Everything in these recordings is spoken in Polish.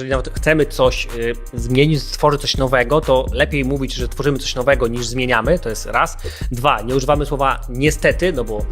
Jeżeli nawet chcemy coś y, zmienić, stworzyć coś nowego, to lepiej mówić, że tworzymy coś nowego niż zmieniamy, to jest raz. Dwa, nie używamy słowa niestety, no bo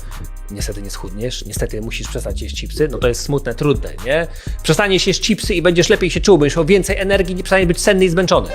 niestety nie schudniesz, niestety musisz przestać jeść chipsy, no to jest smutne, trudne, nie? Przestaniesz jeść chipsy i będziesz lepiej się czuł, będziesz miał więcej energii, nie przestaniesz być senny i zmęczony.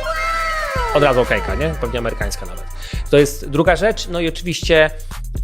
Od razu okejka, nie? Pewnie amerykańska nawet. To jest druga rzecz, no i oczywiście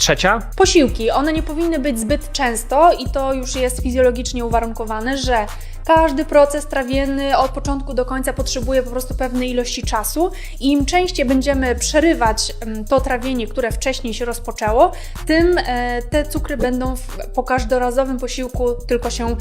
trzecia, Posiłki, one nie powinny być zbyt często i to już jest fizjologicznie uwarunkowane, że każdy proces trawienny od początku do końca potrzebuje po prostu pewnej ilości czasu i im częściej będziemy przerywać to trawienie, które wcześniej się rozpoczęło, tym e, te cukry będą po każdorazowym posiłku tylko się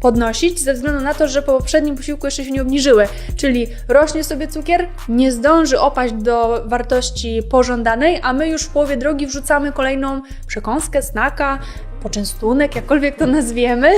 podnosić, ze względu na to, że po poprzednim posiłku jeszcze się nie obniżyły. Czyli rośnie sobie cukier, nie zdąży opaść do wartości pożądanej, a my już w połowie drogi wrzucamy kolejną przekąskę, snaka, poczęstunek, jakkolwiek to nazwiemy.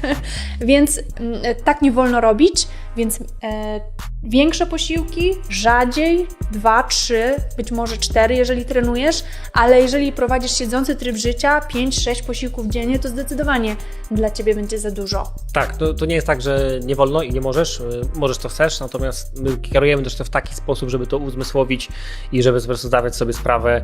więc mm, tak nie wolno robić. Więc e, większe posiłki, rzadziej, dwa, trzy, być może cztery, jeżeli trenujesz, ale jeżeli prowadzisz siedzący tryb życia, pięć, sześć posiłków dziennie, to zdecydowanie dla ciebie będzie za dużo. Tak, to, to nie jest tak, że nie wolno i nie możesz, y, możesz to chcesz, natomiast my kierujemy też to w taki sposób, żeby to uzmysłowić i żeby po prostu zdawać sobie sprawę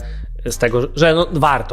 z tego, że no, warto.